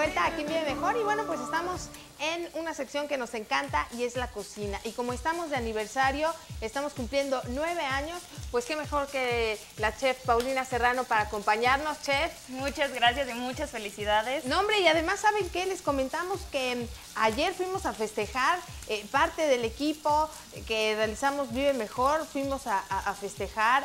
vuelta aquí Vive Mejor y bueno, pues estamos en una sección que nos encanta y es la cocina. Y como estamos de aniversario, estamos cumpliendo nueve años, pues qué mejor que la chef Paulina Serrano para acompañarnos, chef. Muchas gracias y muchas felicidades. No, hombre, y además, ¿saben qué? Les comentamos que ayer fuimos a festejar, eh, parte del equipo que realizamos Vive Mejor, fuimos a, a- a festejar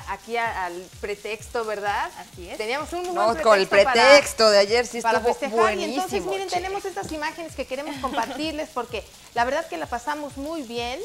aquí a- al pretexto, ¿verdad? Así es. Teníamos un buen No, con el para- pretexto de ayer sí para estuvo festejar. buenísimo. Y entonces, miren, che. tenemos estas imágenes que queremos compartirles porque la verdad que la pasamos muy bien.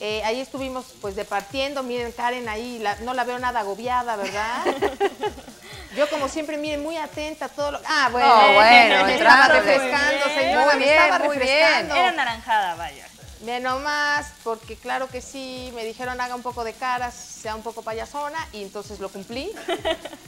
Eh, ahí estuvimos pues departiendo, miren Karen ahí, la- no la veo nada agobiada, ¿verdad? Yo como siempre, miren, muy atenta a todo lo... Ah, bueno, No, bueno, me estaba entrándole. refrescando, Muy señora, bien, me estaba bien. refrescando. Era naranjada, vaya. Ve nomás, porque claro que sí, me dijeron haga un poco de caras, sea un poco payasona, y entonces lo cumplí.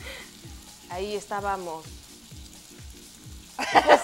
Ahí estábamos. Pues,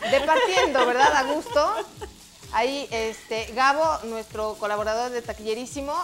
departiendo, ¿verdad? A gusto. Ahí, este, Gabo, nuestro colaborador de Taquillerísimo,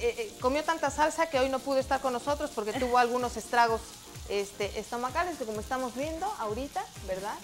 eh, eh, comió tanta salsa que hoy no pudo estar con nosotros porque tuvo algunos estragos este, estomacales, que como estamos viendo ahorita, ¿verdad?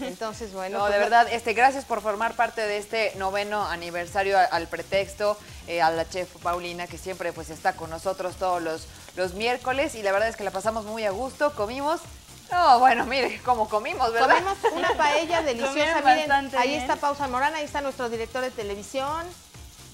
Entonces, bueno. No, pues, de verdad, este, gracias por formar parte de este noveno aniversario al pretexto, eh, a la chef Paulina, que siempre pues está con nosotros todos los, los miércoles y la verdad es que la pasamos muy a gusto, comimos. No, bueno, mire cómo comimos, ¿verdad? Comimos una paella deliciosa. Miren, ahí bien. está Pausa Morana, ahí está nuestro director de televisión.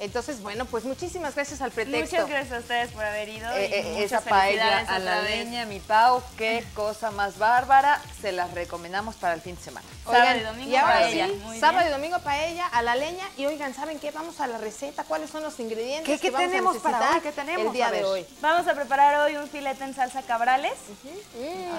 Entonces, bueno, pues muchísimas gracias al pretexto. Muchas gracias a ustedes por haber ido. Eh, y eh, muchas esa paella felicidades a la leña, mi Pau, qué cosa más bárbara, se las recomendamos para el fin de semana. Sábado y domingo y ahora paella, sí, sábado y domingo paella a la leña. Y oigan, ¿saben qué? Vamos a la receta. ¿Cuáles son los ingredientes ¿Qué- qué que vamos tenemos a para hoy? ¿Qué tenemos? el día de hoy? Vamos a preparar hoy un filete en salsa cabrales. Mm,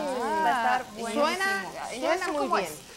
Va a estar suena buenísimo. ¿Y suena muy bien. es?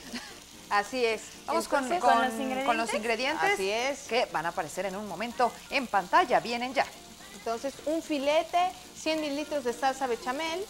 Así es. Vamos con, Entonces, con- ¿con los ingredientes? con los ingredientes Así es. que van a aparecer en un momento en pantalla. Vienen ya. Entonces, un filete, 100 mililitros de salsa bechamel,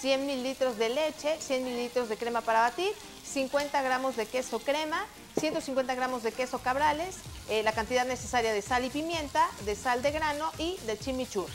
100 mililitros de leche, 100 mililitros de crema para batir, 50 gramos de queso crema, 150 gramos de queso cabrales, eh, la cantidad necesaria de sal y pimienta, de sal de grano y de chimichurri.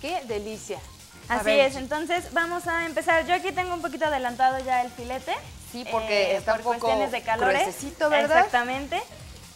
¡Qué delicia! Así es, entonces vamos a empezar. Yo aquí tengo un poquito adelantado ya el filete. Eh, Sí, porque está por un poco cuestiones de calores. ¿verdad? Exactamente.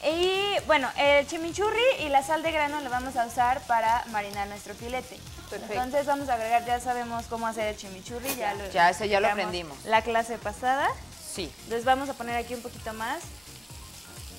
Y bueno, el chimichurri y la sal de grano lo vamos a usar para marinar nuestro filete. Perfecto. Entonces vamos a agregar, ya sabemos cómo hacer el chimichurri, ya lo Ya, ya lo aprendimos. La clase pasada. Sí. Les vamos a poner aquí un poquito más.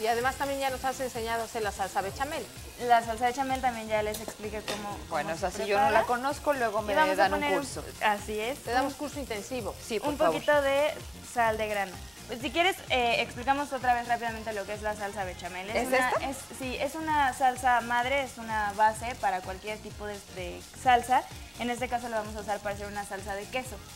Y además también ya nos has enseñado a hacer la salsa bechamel. La salsa de chamel también ya les expliqué cómo. Bueno, cómo esa se si yo no la conozco, luego me dan un poner curso. Así es. Te damos curso intensivo. Sí, por un favor. poquito de sal de grano. Pues, si quieres, eh, explicamos otra vez rápidamente lo que es la salsa bechamel. ¿Es una, esta? es- sí, es una salsa madre, es una base para cualquier tipo de, de salsa. En este caso lo vamos a usar para hacer una salsa de queso.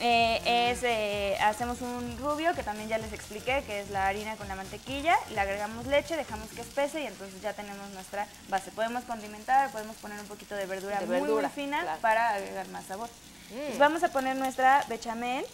Eh, es, eh, hacemos un rubio, que también ya les expliqué, que es la harina con la mantequilla, le agregamos leche, dejamos que espese y entonces ya tenemos nuestra base. Podemos condimentar, podemos poner un poquito de verdura, De muy, verdura, muy fina claro. para agregar más sabor. Mm. Entonces, vamos a poner nuestra bechamel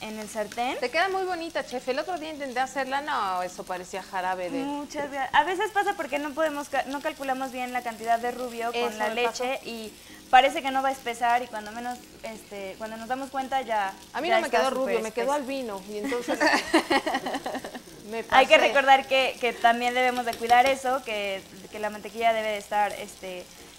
en el sartén. Te queda muy bonita, chef. El otro día intenté hacerla, no, eso parecía jarabe de... Muchas gracias. A veces pasa porque no podemos, no calculamos bien la cantidad de rubio Eso con la leche y parece que no va a espesar y cuando menos, este, cuando nos damos cuenta ya. A mí ya no me quedó rubio, me quedó albino. Y entonces me Hay que pasé. recordar que, que también debemos de cuidar eso, que, que la mantequilla debe de estar este,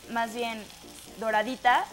más bien doradita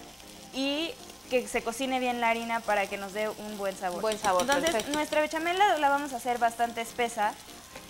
y que se cocine bien la harina para que nos dé un buen sabor. Buen sabor, Entonces, perfecto. nuestra bechamel la, la vamos a hacer bastante espesa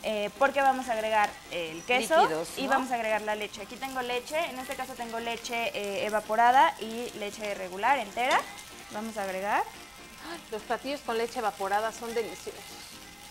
eh, porque vamos a agregar el queso Líquidos, y ¿no? vamos a agregar la leche. Aquí tengo leche, en este caso tengo leche eh, evaporada y leche regular entera. Vamos a agregar. Los platillos con leche evaporada son deliciosos.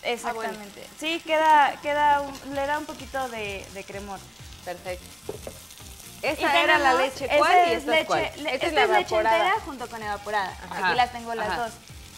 Exactamente. Sí, queda, queda un- le da un poquito de, de cremor. Perfecto. Esa era la leche, ¿cuál? y es esta es leche, cuál? le- Esta esta es la es leche entera junto con evaporada. Ajá, Aquí las tengo las ajá. dos.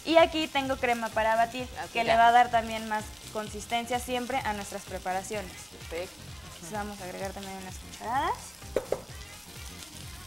Y aquí tengo crema para batir, Ok. que le va a dar también más consistencia siempre a nuestras preparaciones. Perfecto. Entonces vamos a agregar también unas cucharadas.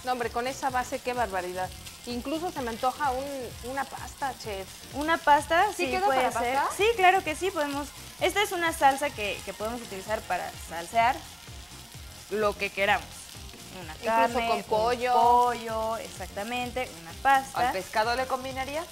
No, hombre, con esa base, qué barbaridad. Incluso se me antoja un- una pasta, chef. Una pasta, ¿Sí sí, queda puede para ser. pasta? Sí, claro que sí, podemos. Esta es una salsa que, que podemos utilizar para salsear lo que queramos. Una Incluso carne, con un pollo. pollo, exactamente, una pasta. ¿Al pescado le combinaría?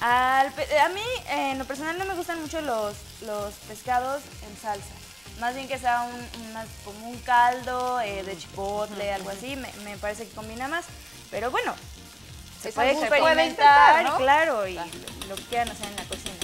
Al pe- a mí, eh, en lo personal, no me gustan mucho los, los pescados en salsa. Más bien que sea un, un- más como un caldo eh, de chipotle, algo así, me, me parece que combina más. Pero bueno, se Es puede experimentar, ¿no? claro, y lo, lo que quieran hacer en la cocina.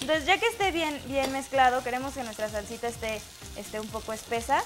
Entonces, ya que esté bien, bien mezclado, queremos que nuestra salsita esté, esté un poco espesa,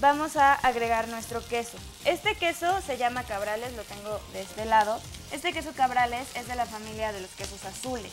vamos a agregar nuestro queso. Este queso se llama cabrales, lo tengo de este lado. Este queso cabrales es de la familia de los quesos azules.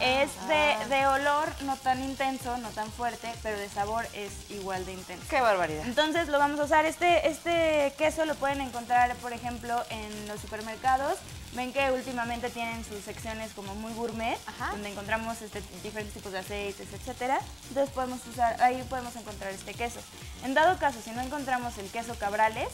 es de, de olor no tan intenso, no tan fuerte, pero de sabor es igual de intenso. Qué barbaridad. Entonces lo vamos a usar. Este, este queso lo pueden encontrar, por ejemplo, en los supermercados. Ven que últimamente tienen sus secciones como muy gourmet, Ajá. donde encontramos este, diferentes tipos de aceites, etcétera. Entonces podemos usar, ahí podemos encontrar este queso. En dado caso, si no encontramos el queso cabrales,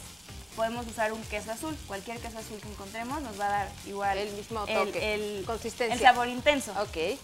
podemos usar un queso azul. Cualquier queso azul que encontremos nos va a dar igual El mismo el- toque, el- consistencia. el sabor intenso. Ok.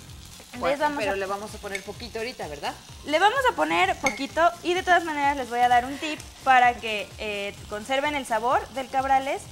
Bueno, vamos pero a- le vamos a poner poquito ahorita, ¿verdad? Le vamos a poner poquito y de todas maneras les voy a dar un tip para que eh, conserven el sabor del cabrales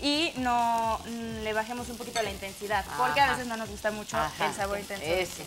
y no mm, le bajemos un poquito la intensidad, porque a Ajá. veces no nos gusta mucho Ajá, el sabor intenso. ese.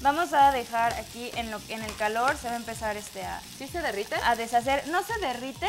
Vamos a dejar aquí en, lo, en el calor, se va a empezar este a, ¿Sí se derrite? a deshacer. No se derrite,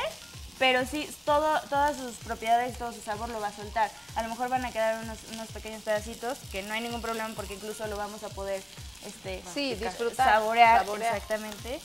pero sí todo, todas sus propiedades, todo su sabor lo va a soltar. A lo mejor van a quedar unos, unos pequeños pedacitos que no hay ningún problema porque incluso lo vamos a poder este, Sí, disfrutar, saborear, saborear. exactamente.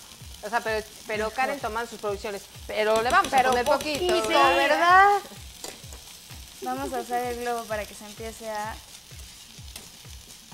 O sea, pero, pero Karen tomando sus producciones. Pero le vamos Pero a poner poquito, poquito, ¿verdad? ¿verdad? Vamos a usar el globo para que se empiece a,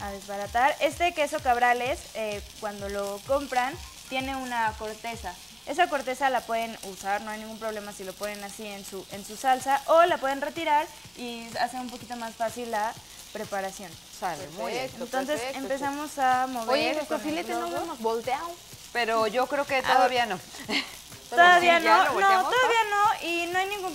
a desbaratar. Este queso cabrales, eh, cuando lo compran, tiene una corteza. Esa corteza la pueden usar, no hay ningún problema si lo ponen así en su, en su salsa, o la pueden retirar y hace un poquito más fácil la preparación. Sale, muy bien. Perfecto, Entonces perfecto. empezamos a mover. Oye, nuestro filete no globo. lo hemos volteado. Pero yo creo que todavía no. Todavía Sí, no, no, todavía no, y no hay ningún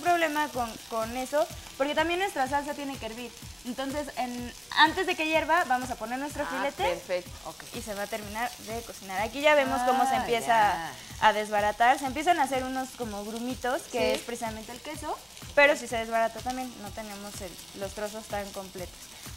problema con, con eso, porque también nuestra salsa tiene que hervir. Entonces, en- antes de que hierva, vamos a poner nuestro Ah, filete Perfecto. Y se va a terminar de cocinar. Aquí ya vemos cómo se Ah, empieza ya. a desbaratar, se empiezan a hacer unos como grumitos, que Sí. es precisamente el queso, pero si se desbarata también no tenemos el- los trozos tan completos.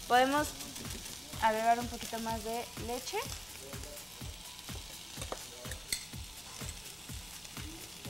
Podemos agregar un poquito más de leche.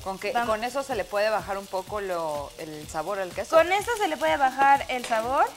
Con, que, Vamos. con eso se le puede bajar un poco lo, el sabor al queso. Con esto se le puede bajar el sabor,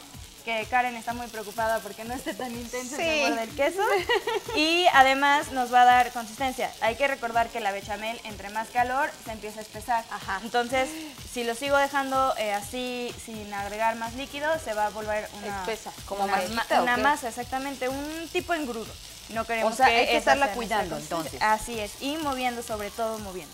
que Karen está muy preocupada porque no esté tan intenso Sí. el sabor del queso. Y además nos va a dar consistencia. Hay que recordar que la bechamel, entre más calor, se empieza a espesar. Ajá. Entonces, si lo sigo dejando eh, así, sin agregar más líquido, se va a volver una, Espesa. ¿Como una, masita una masa, exactamente, un tipo engrudo. No queremos O sea, hay que estarla cuidando, entonces. Así es, y moviendo, sobre todo moviendo.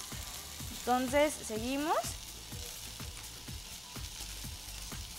Entonces, seguimos.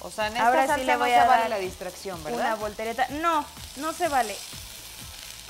O sea, en esta Ahora sí salsa le no voy se a vale dar la distracción, Una ¿verdad? voltereta. No, no se vale.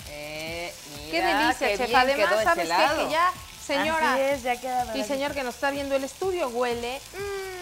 Eh, Qué delicia, qué chef. bien Además, quedó ¿sabes qué? Que ya, señora Así es, ya queda y señor que nos está viendo el estudio, huele mmm,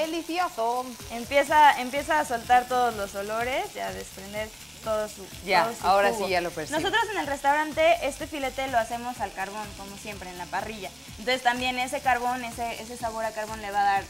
delicioso. Empieza, empieza a soltar todos los olores y a desprender todo su Ya, todo su ahora jugo. sí ya lo percibo. Nosotros en el restaurante este filete lo hacemos al carbón, como siempre, en la parrilla. Entonces también ese carbón, ese, ese sabor a carbón le va a dar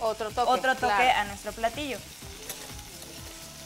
Otro toque. otro toque claro. a nuestro platillo.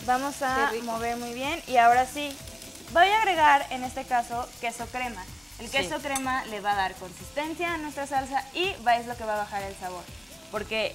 Vamos a mover muy bien y ahora sí, voy a agregar en este caso queso crema. El Sí. queso crema le va a dar consistencia a nuestra salsa y va, es lo que va a bajar el sabor. Porque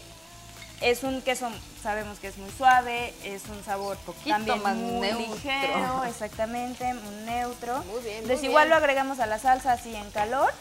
es un queso, sabemos que es muy suave, es un sabor Poquito también más muy neutro. ligero, exactamente, muy neutro. Muy bien, muy igual bien. lo agregamos a la salsa así en calor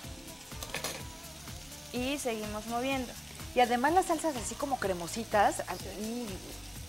y seguimos moviendo. Y además las salsas así como cremositas,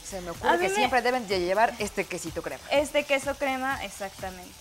se me ocurre que me- siempre deben de llevar este quesito crema. Este queso crema, exactamente.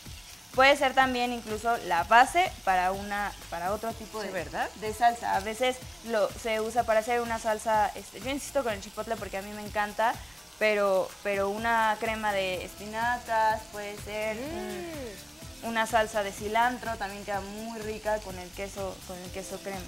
Puede ser también incluso la base para una para otro tipo Sí, de, ¿verdad? de salsa. A veces lo se usa para hacer una salsa, este, yo insisto con el chipotle porque a mí me encanta, pero pero una crema de espinacas puede ser un- una salsa de cilantro también queda muy rica con el queso con el queso crema.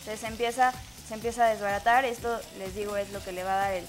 Entonces se empieza se empieza a desbaratar. Esto les digo es lo que le va a dar el,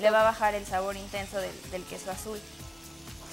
le va a bajar el sabor intenso del, del queso azul.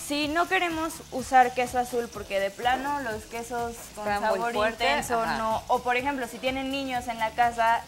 Si no queremos usar queso azul porque de plano los quesos con Está muy sabor fuerte, intenso ajá. no, o por ejemplo si tienen niños en la casa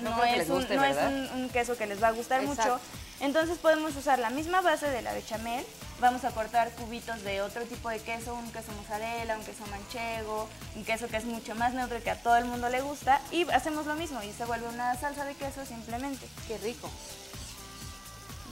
No es, un, no es un, un queso que les va a gustar mucho, entonces podemos usar la misma base de la bechamel, vamos a cortar cubitos de otro tipo de queso, un queso mozzarella, un queso manchego, un queso que es mucho más neutro y que a todo el mundo le gusta y hacemos lo mismo y se vuelve una salsa de queso simplemente. Qué rico.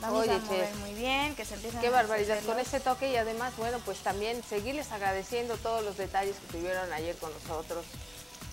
Vamos Oye, a mover chef. muy bien, que se empiecen Qué a barbaridad. Con ese toque y además, bueno, pues también seguirles agradeciendo todos los detalles que tuvieron ayer con nosotros,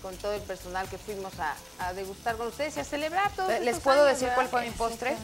con todo el personal que fuimos a, a degustar con ustedes y a celebrar todos ¿Les estos puedo años, decir cuál fue mi postre?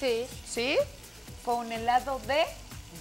Sí. ¿Sí? Fue un helado de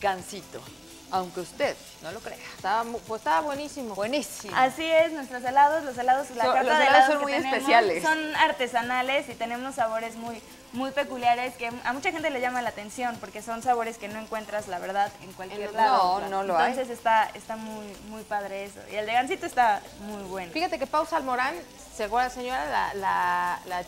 gansito. Aunque usted no lo crea. Estaba, pues estaba buenísimo. Buenísimo. Así es, nuestros helados, los helados, la Son- carta los de helados helados son que muy tenemos especiales. Son artesanales y tenemos sabores muy, muy peculiares que a mucha gente le llama la atención porque son sabores que no encuentras, la verdad, en cualquier lado. no, no lo hay. Entonces está, está muy, muy padre eso. Y el de gansito está muy bueno. Fíjate que Pau Salmorán, ¿se acuerda señora? La, la- la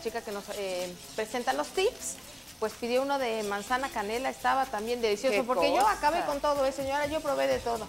chica que nos eh, presenta los tips, pues pidió uno de manzana canela, estaba también delicioso, porque yo acabé con todo, ¿eh, señora? Yo probé de todo.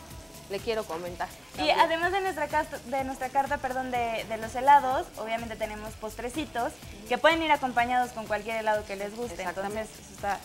Le quiero comentar. Y además de nuestra, casta- de nuestra carta perdón, de, de los helados, obviamente tenemos postrecitos que pueden ir acompañados con cualquier helado que les guste. Entonces, eso está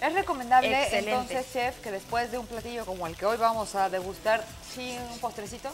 Es recomendable Excelente. entonces, chef, que después de un platillo como el que hoy vamos a degustar, sí, un postrecito.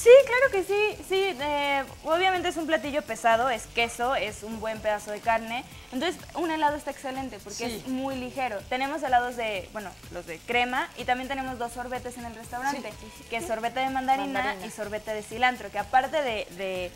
Sí, claro que sí, sí, eh, obviamente es un platillo pesado, es queso, es un buen pedazo de carne, entonces un helado está excelente porque Sí. es muy ligero. Tenemos helados de, bueno, los de crema y también tenemos dos sorbetes en el restaurante, que es sorbete de mandarina, Mandarina. y sorbete de cilantro, que aparte de, de,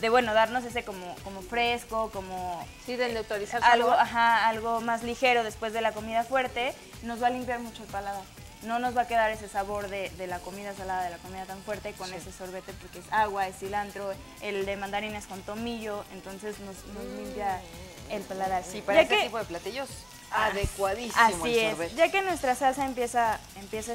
de, bueno, darnos ese como, como fresco, como Sí, de neutralizar algo, ajá, algo más ligero después de la comida fuerte, nos va a limpiar mucho el paladar. No nos va a quedar ese sabor de, de la comida salada, de la comida tan fuerte con ese sorbete porque es agua, es cilantro, el de mandarina es con tomillo, entonces nos, nos limpia el paladar. Sí, para Ya que- tipo de platillos, adecuadísimo Así el es, ya que nuestra salsa empieza, empieza a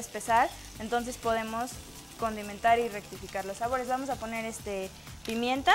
espesar, entonces podemos condimentar y rectificar los sabores. Vamos a poner este pimienta,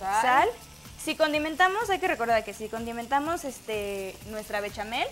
sal. Si condimentamos, hay que recordar que si condimentamos este, nuestra bechamel,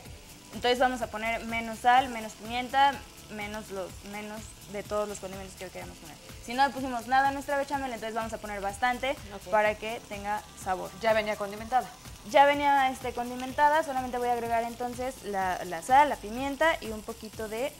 entonces vamos a poner menos sal, menos pimienta, menos, los, menos de todos los condimentos que queremos poner. Si no le pusimos nada a nuestra bechamel, entonces vamos a poner bastante para que tenga sabor. Ya venía condimentada. Ya venía este, condimentada, solamente voy a agregar entonces la, la sal, la pimienta y un poquito de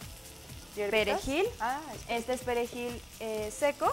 perejil. Ah, Este es perejil eh, seco,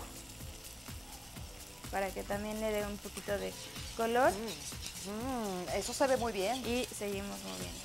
para que también le dé un poquito de color. mm, eso se ve muy bien. Y seguimos moviendo.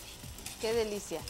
Qué delicia.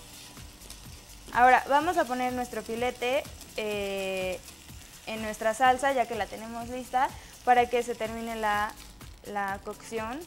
Ahora, vamos a poner nuestro filete eh, en nuestra salsa, ya que la tenemos lista, para que se termine la, la cocción.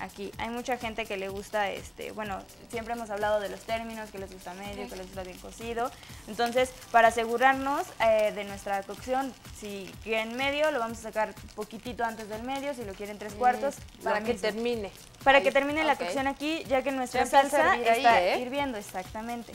Aquí hay mucha gente que le gusta, este, bueno, siempre hemos hablado de los términos, que les gusta medio, que les gusta bien cocido. Entonces, para asegurarnos eh, de nuestra cocción, si quieren medio, lo vamos a sacar poquitito antes del medio, si lo quieren tres cuartos, Para que mismo. termine. Para Ahí. que termine la cocción aquí, ya que nuestra Ya salsa ahí, está ¿eh? hirviendo, exactamente.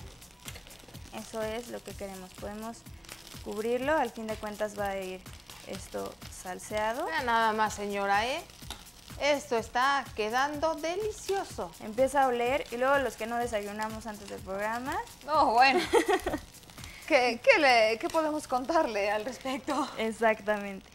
Eso es lo que queremos. Podemos cubrirlo, al fin de cuentas va a ir esto salseado. Mira nada más, señora, ¿eh? Esto está quedando delicioso. Empieza a oler y luego los que no desayunamos antes del programa, No, bueno. ¿Qué, qué le- qué podemos contarle al respecto? exactamente.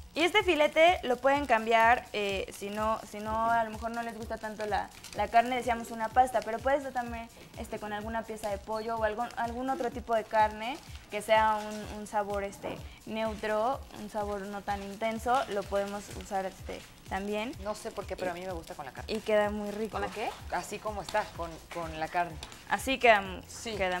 Y este filete lo pueden cambiar, eh, si, no, si no, a lo mejor no les gusta tanto la, la carne, decíamos una pasta, pero puede ser también este, con alguna pieza de pollo o algún, algún otro tipo de carne que sea un, un sabor este, neutro, un sabor no tan intenso, lo podemos usar este, también No sé por qué, pero a mí me gusta con la carne. y queda muy rico. ¿Con la qué? Así como está, con, con la carne. Así queda, Sí. queda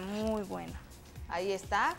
muy bueno. Ahí está.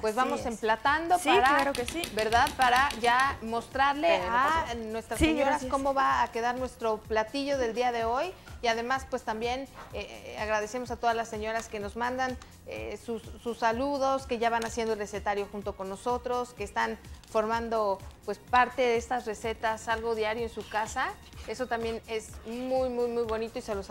Pues Así vamos es. emplatando Sí, para, claro que sí. ¿verdad? Para ya mostrarle Pero a nuestras Sí, señoras gracias. cómo va a quedar nuestro platillo del día de hoy. Y además, pues también eh, agradecemos a todas las señoras que nos mandan eh, sus, sus saludos, que ya van haciendo el recetario junto con nosotros, que están formando pues parte de estas recetas, algo diario en su casa. Eso también es muy, muy, muy bonito y se los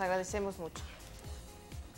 agradecemos mucho.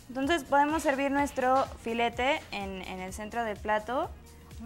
Entonces podemos servir nuestro filete en, en el centro del plato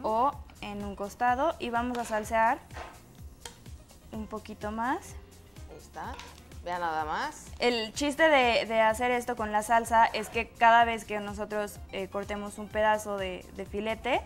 o en un costado y vamos a salsear un poquito más. Ahí está. Vean nada más. El chiste de, de hacer esto con la salsa es que cada vez que nosotros eh, cortemos un pedazo de, de filete,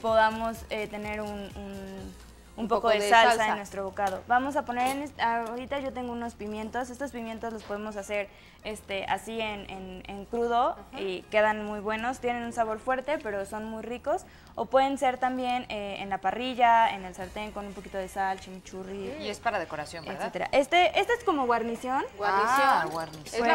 podamos eh, tener un, un- un, poco, de, salsa, en nuestro bocado. Vamos a poner, en, ahorita yo tengo unos pimientos, estos pimientos los podemos hacer este, así en, en, crudo y quedan muy buenos, tienen un sabor fuerte pero son muy ricos o pueden ser también eh, en la parrilla, en el sartén con un poquito de sal, chimichurri. Y es para decoración, ¿verdad? Etcétera. Este, este es como guarnición. Ah, guarnición. Es la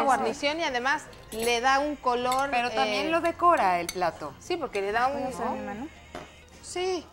guarnición y además le da un color. Pero también eh, lo decora el plato. Sí, porque le da un. Sí.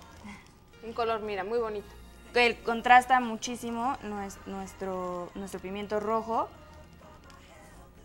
Un color, mira, muy bonito. El contrasta muchísimo nuestro, nuestro pimiento rojo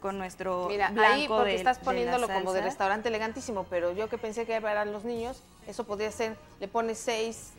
con nuestro Mira, blanco ahí porque estás poniéndolo como de restaurante elegantísimo, pero yo que pensé que era para los niños, eso podría ser, le pones seis,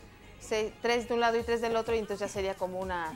tres de un lado y tres del otro y entonces ya sería como una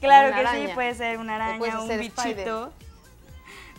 Claro que sí, puede ser una araña, un bichito.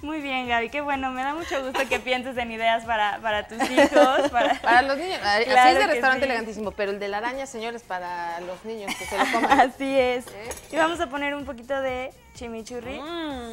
Muy bien, Gaby, qué bueno. Me da mucho gusto que pienses en ideas para, para tus hijos. Para, los niños. Así es de restaurante elegantísimo, pero el de la araña, señores, para los niños que se lo coman. Así es. Y vamos a poner un poquito de chimichurri,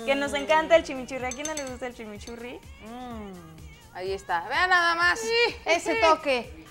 que nos encanta el chimichurri. ¿A quién no le gusta el chimichurri? Mm. Ahí está. Vean nada más ese toque.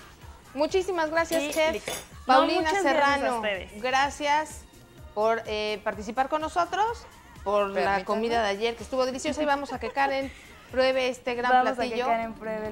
Muchísimas gracias, chef. Paulina Serrano, gracias por eh, participar con nosotros por la comida de ayer, que estuvo deliciosa. Y vamos a que Karen pruebe este gran platillo.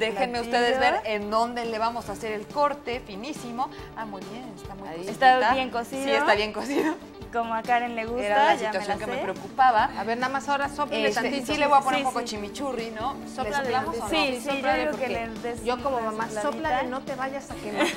Déjenme ustedes ver en dónde le vamos a hacer el corte finísimo. Ah, muy bien, está muy bien. Está bien cocido. Sí, está bien cocido. Como a Karen le gusta, Era la situación que me preocupaba. A ver, nada más ahora soplele este, tantito. Sí, le voy a poner un poco chimichurri, ¿no? Soplale. ¿Le soplamos Sí, sí, yo digo que le des Yo como mamá, soplale, no te vayas a quemar.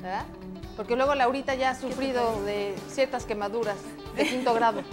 ¿Verdad? Porque luego Laurita ya ha sufrido de ciertas quemaduras de quinto grado.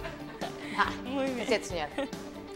Ah, Muy bien. Cierto, señora.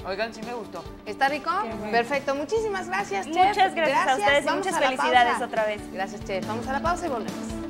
Oigan, sí me gustó. ¿Está rico? Perfecto. Muchísimas gracias, Chef. Muchas gracias, a ustedes y muchas felicidades otra vez. Gracias, Chef. Vamos a la pausa y volvemos.